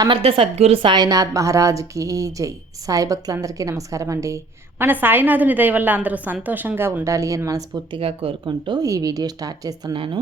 సమర్థ సద్గురు సాయినాథ్ మహారాజ్కి జై. సాయి భక్తులందరికీ నమస్కారం అండి. మన సాయినాథుని దయ వల్ల అందరూ సంతోషంగా ఉండాలి అని మనస్ఫూర్తిగా కోరుకుంటూ ఈ వీడియో స్టార్ట్ చేస్తున్నాను.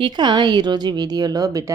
ఇక ఈరోజు వీడియోలో బిడ్డ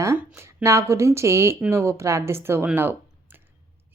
నా గురించి నువ్వు ప్రార్థిస్తూ ఉన్నావు.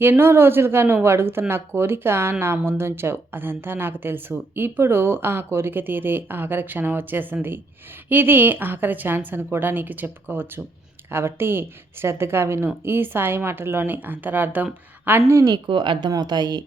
ఎన్నో రోజులుగా నువ్వు అడుగుతున్న కోరిక నా ముందుంచావు. అదంతా నాకు తెలుసు. ఇప్పుడు ఆ కోరిక తీరే ఆఖరి క్షణం వచ్చేసింది. ఇది ఆఖరి ఛాన్స్ అని కూడా నీకు చెప్పుకోవచ్చు. కాబట్టి శ్రద్ధగా విను. ఈ సాయి మాటల్లోని అంతరార్థం అన్నీ నీకు అర్థమవుతాయి.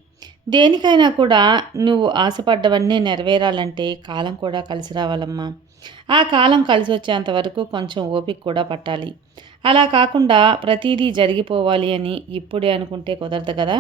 దేనికైనా కూడా నువ్వు ఆశపడ్డవన్నీ నెరవేరాలంటే కాలం కూడా కలిసి రావాలమ్మా. ఆ కాలం కలిసి వచ్చేంత వరకు కొంచెం ఓపిక కూడా పట్టాలి. అలా కాకుండా ప్రతిదీ జరిగిపోవాలి అని ఇప్పుడే అనుకుంటే కుదరదు కదా?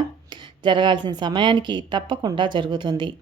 జరగాల్సిన సమయానికి తప్పకుండా జరుగుతుంది.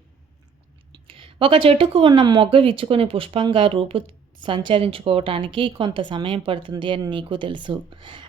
ఒక చెట్టుకు ఉన్న మొగ్గ విచ్చుకొని పుష్పంగా రూపు సంచరించుకోవటానికి కొంత సమయం పడుతుంది అని నీకు తెలుసు.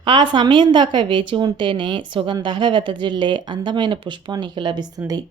ఆ సమయం దాకా వేచి ఉంటేనే సుగంధాల వెతజిల్లే అందమైన పుష్పం నీకు లభిస్తుంది.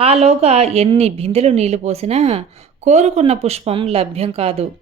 ఆలోగా ఎన్ని బిందెలు నీళ్ళు పోసినా కోరుకున్న పుష్పం లభ్యం కాదు.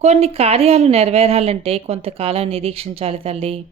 కొన్ని కార్యాలు నెరవేరాలంటే కొంతకాలం నిరీక్షించాలి తల్లి.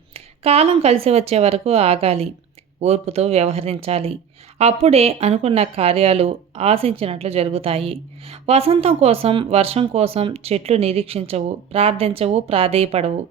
కాలం కలిసి వచ్చే వరకు ఆగాలి. ఓర్పుతో వ్యవహరించాలి. అప్పుడే అనుకున్న కార్యాలు ఆశించినట్లు జరుగుతాయి. వసంతం కోసం వర్షం కోసం చెట్లు నిరీక్షించవు ప్రార్థించవు ప్రాధేయపడవు.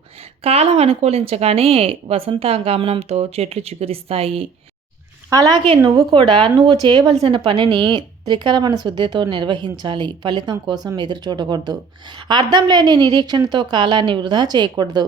కాలం అనుకూలించగానే వసంతాగమనంతో చెట్లు చిగురిస్తాయి. అలాగే నువ్వు కూడా నువ్వు చేయవలసిన పనిని త్రికరమణ శుద్ధితో నిర్వహించాలి. ఫలితం కోసం ఎదురు చూడకూడదు అర్థం లేని నిరీక్షణతో కాలాన్ని వృధా చేయకూడదు.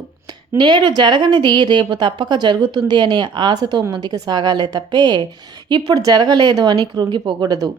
నేడు జరగనిది రేపు తప్పక జరుగుతుంది అనే ఆశతో ముందుకు సాగాలే తప్పే ఇప్పుడు జరగలేదు అని కృంగిపోకూడదు.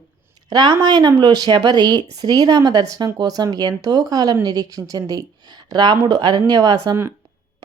రామాయణంలో శబరి శ్రీరామ దర్శనం కోసం ఎంతో కాలం నిరీక్షించింది. రాముడు అరణ్యవాసం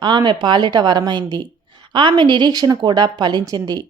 ఆమె పాలిట వరమైంది. ఆమె నిరీక్షణ కూడా ఫలించింది.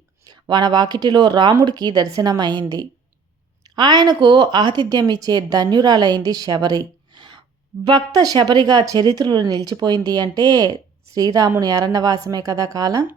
వనవాకిటిలో రాముడికి దర్శనమైంది. ఆయనకు ఆతిథ్యం ఇచ్చే ధన్యురాలైంది శబరి. భక్త శబరిగా చరిత్రలో నిలిచిపోయింది అంటే శ్రీరాముని అరణ్యవాసమే కదా కాలం?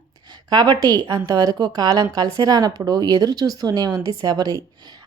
కాబట్టి అంతవరకు కాలం కలిసి రానప్పుడు ఎదురు చూస్తూనే ఉంది శబరి.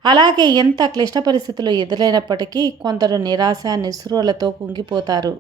అలాగే ఎంత క్లిష్ట పరిస్థితులు ఎదురైనప్పటికీ కొందరు నిరాశ నిస్రులతో కుంగిపోతారు.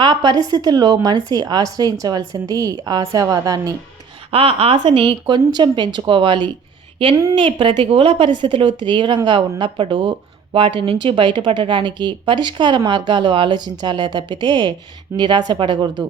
ఆ పరిస్థితుల్లో మనిషి ఆశ్రయించవలసింది ఆశావాదాన్ని. ఆ ఆశని కొంచెం పెంచుకోవాలి. ఎన్ని ప్రతికూల పరిస్థితులు తీవ్రంగా ఉన్నప్పుడు వాటి నుంచి బయటపడడానికి పరిష్కార మార్గాలు ఆలోచించాలే తప్పితే నిరాశపడకూడదు.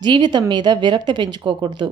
జీవితం మీద విరక్తి పెంచుకోకూడదు.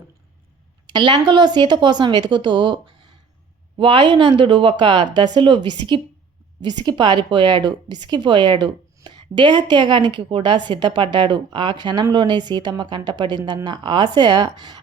లంకలో సీత కోసం వెతుకుతూ వాయునందుడు ఒక దశలో విసిగి విసిగి పారిపోయాడు విసిగిపోయాడు దేహత్యాగానికి కూడా సిద్ధపడ్డాడు. ఆ క్షణంలోనే సీతమ్మ కంటపడిందన్న ఆశ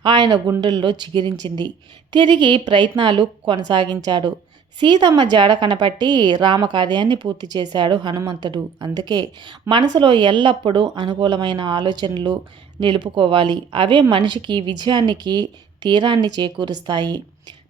ఆయన గుండెల్లో చిగిరించింది. తిరిగి ప్రయత్నాలు కొనసాగించాడు. సీతమ్మ జాడ కనపట్టి రామకార్యాన్ని పూర్తి చేశాడు హనుమంతుడు. అందుకే మనసులో ఎల్లప్పుడూ అనుకూలమైన ఆలోచనలు నిలుపుకోవాలి. అవే మనిషికి విజయానికి తీరాన్ని చేకూరుస్తాయి.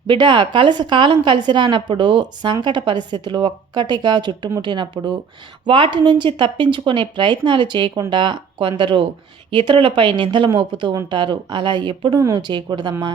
బిడ్డ కలిసి కాలం కలిసి రానప్పుడు సంకట పరిస్థితులు ఒక్కటిగా చుట్టుముట్టినప్పుడు వాటి నుంచి తప్పించుకునే ప్రయత్నాలు చేయకుండా కొందరు ఇతరులపై నిందలు మోపుతూ ఉంటారు. అలా ఎప్పుడూ నువ్వు చేయకూడదమ్మా.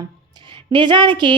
నిజానికి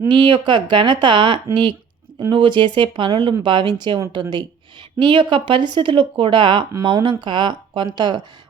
నీ యొక్క ఘనత నీ నువ్వు చేసే పనులను భావించే ఉంటుంది. నీ యొక్క పరిస్థితులకు కూడా మౌనం కా కొంత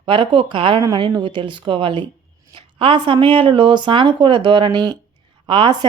వరకు కారణమని నువ్వు తెలుసుకోవాలి. ఆ సమయాలలో సానుకూల ధోరణి ఆశ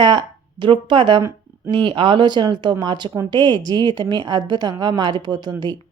దృక్పథం నీ ఆలోచనలతో మార్చుకుంటే జీవితమే అద్భుతంగా మారిపోతుంది.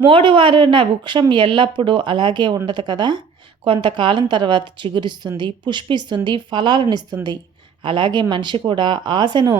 మోడివారిన వృక్షం ఎల్లప్పుడూ అలాగే ఉండదు కదా? కొంతకాలం తర్వాత చిగురిస్తుంది పుష్పిస్తుంది ఫలాలనిస్తుంది. అలాగే మనిషి కూడా ఆశను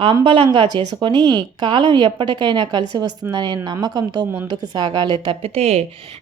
అంబలంగా చేసుకొని కాలం ఎప్పటికైనా కలిసి వస్తుందనే నమ్మకంతో ముందుకు సాగాలే తప్పితే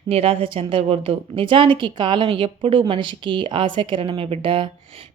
నిరాశ చెందకూడదు. నిజానికి కాలం ఎప్పుడూ మనిషికి ఆశ కిరణమే బిడ్డ.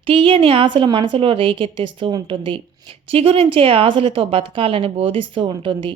తీయని ఆశలు మనసులో రేకెత్తిస్తూ ఉంటుంది. చిగురించే ఆశలతో బతకాలని బోధిస్తూ ఉంటుంది.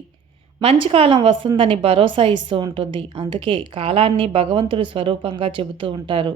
మంచి కాలం వస్తుందని భరోసా ఇస్తూ ఉంటుంది. అందుకే కాలాన్ని భగవంతుడి స్వరూపంగా చెబుతూ ఉంటారు.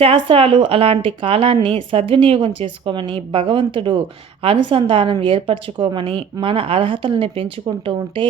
శాస్త్రాలు అలాంటి కాలాన్ని సద్వినియోగం చేసుకోమని భగవంతుడు అనుసంధానం ఏర్పరచుకోమని మన అర్హతల్ని పెంచుకుంటూ ఉంటే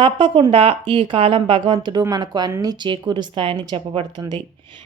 తప్పకుండా ఈ కాలం భగవంతుడు మనకు అన్నీ చేకూరుస్తాయని చెప్పబడుతుంది.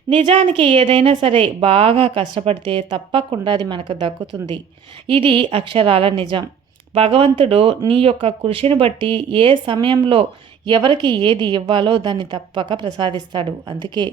నిజానికి ఏదైనా సరే బాగా కష్టపడితే తప్పకుండా అది మనకు దక్కుతుంది. ఇది అక్షరాల నిజం. భగవంతుడు నీ యొక్క కృషిని బట్టి ఏ సమయంలో ఎవరికి ఏది ఇవ్వాలో దాన్ని తప్పక ప్రసాదిస్తాడు. అందుకే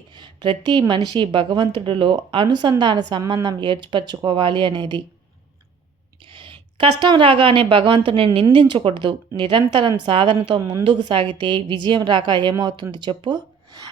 ప్రతి మనిషి భగవంతుడిలో అనుసంధాన సంబంధం ఏర్పరచుకోవాలి అనేది. కష్టం రాగానే భగవంతుని నిందించకూడదు. నిరంతరం సాధనతో ముందుకు సాగితే విజయం రాక ఏమవుతుంది చెప్పు.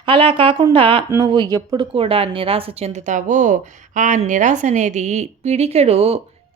అలా కాకుండా నువ్వు ఎప్పుడు కూడా నిరాశ చెందుతావో ఆ నిరాశ అనేది పిడికెడు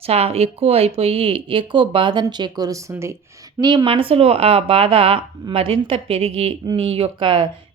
చా ఎక్కువ అయిపోయి ఎక్కువ బాధను చేకూరుస్తుంది. నీ మనసులో ఆ బాధ మరింత పెరిగి నీ యొక్క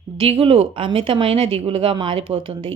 దిగులు అమితమైన దిగులుగా మారిపోతుంది.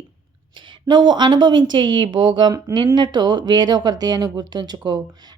నువ్వు అనుభవించే ఈ భోగం నిన్నటు వేరొకరిది అని గుర్తుంచుకో.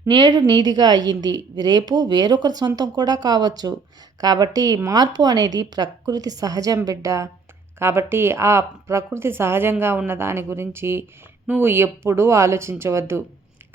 నేడు నీదిగా అయ్యింది. రేపు వేరొకరి సొంతం కూడా కావచ్చు. కాబట్టి మార్పు అనేది ప్రకృతి సహజం బిడ్డ. కాబట్టి ఆ ప్రకృతి సహజంగా ఉన్న దాని గురించి నువ్వు ఎప్పుడూ ఆలోచించవద్దు.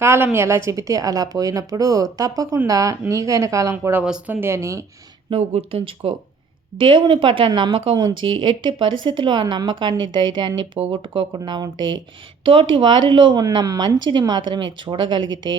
కాలం ఎలా చెబితే అలా పోయినప్పుడు తప్పకుండా నీకైన కాలం కూడా వస్తుంది అని నువ్వు గుర్తుంచుకో. దేవుని పట్ల నమ్మకం ఉంచి ఎట్టి పరిస్థితుల్లో ఆ నమ్మకాన్ని ధైర్యాన్ని పోగొట్టుకోకుండా ఉంటే తోటి వారిలో ఉన్న మంచిని మాత్రమే చూడగలిగితే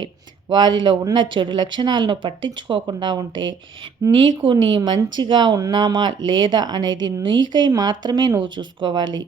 వారిలో ఉన్న చెడు లక్షణాలను పట్టించుకోకుండా ఉంటే నీకు నీ మంచిగా ఉన్నామా లేదా అనేది నీకై మాత్రమే నువ్వు చూసుకోవాలి.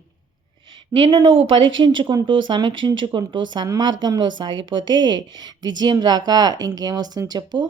నిన్ను నువ్వు పరీక్షించుకుంటూ సమీక్షించుకుంటూ సన్మార్గంలో సాగిపోతే విజయం రాక ఇంకేమొస్తుంది చెప్పు?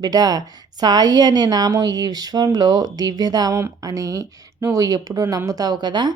బిడా సాయి అనే నామం ఈ విశ్వంలో దివ్యధామం అని నువ్వు ఎప్పుడూ నమ్ముతావు కదా?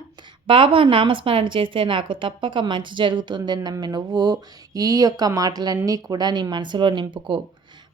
బాబా నామస్మరణ చేస్తే నాకు తప్పక మంచి జరుగుతుందని నమ్మి నువ్వు ఈ యొక్క మాటలన్నీ కూడా నీ మనసులో నింపుకో.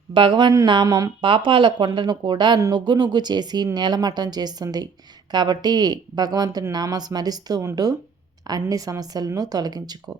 భగవన్ నామం పాపాల కొండను కూడా నుగ్గు నుగ్గు చేసి నేలమట్టం చేస్తుంది. కాబట్టి భగవంతుని నామ స్మరిస్తూ ఉండు. అన్ని సమస్యలను తొలగించుకో.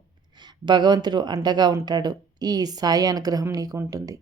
భగవంతుడు అండగా ఉంటాడు. ఈ సాయి అనుగ్రహం నీకు ఉంటుంది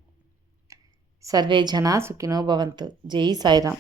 సర్వే జనా సుఖినో భవంతు. జై సాయిరామ్.